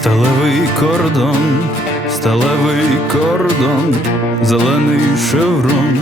сталевий кордон, сталевий кордон, зелений шеврон,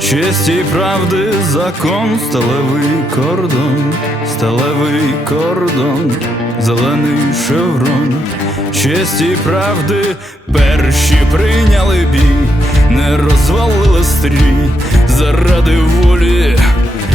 честь і правди закон, сталевий кордон, сталевий кордон, зелений шеврон, честь і правди перші прийняли бій, не розвалили стрій. Заради волі,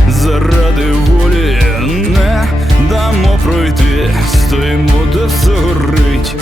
заради волі не дамо пройти, стоїмо, де все горить,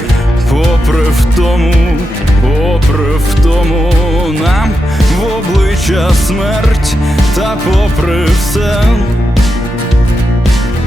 попри втому, попри втому нам в обличчя смерть, та попри все.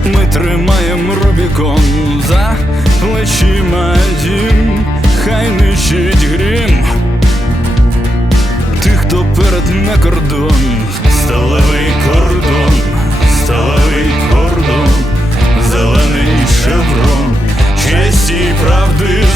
Ми тримаємо Рубікон за плечима дім, хай нищить грім. Тих, хто перед не кордон, сталевий кордон, сталевий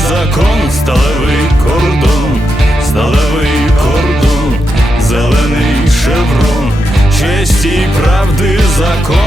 закон, сталевий кордон, сталевий кордон, зелений шеврон, честь і правди закон.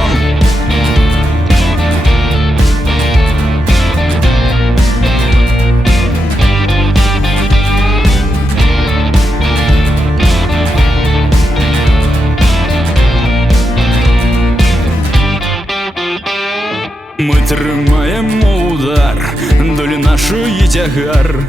Ми тримаємо удар, долі нашої тягар,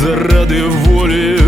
заради волі,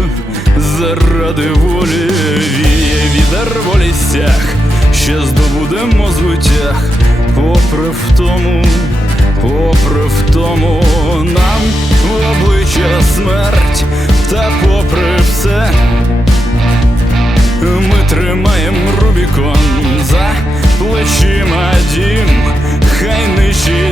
заради волі, віє вітер волі стяг, ще здобудемо звитяг, попри втому, попри втому, нам в обличчя смерть, та попри все.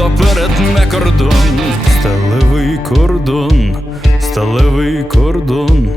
Тих, хто перед не кордон, сталевий кордон, сталевий кордон,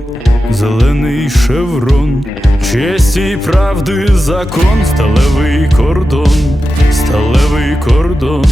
зелений шеврон, честь і правди закон, сталевий кордон, сталевий кордон,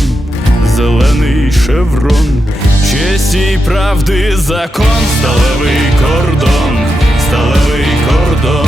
зелений шеврон, честь і правди закон, сталевий кордон, сталевий кордон,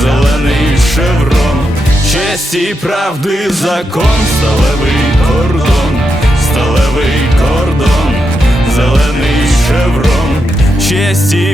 зелений шеврон, честь і правди закон, сталевий кордон,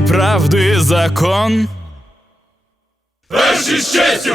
правди закон. Перші з честю!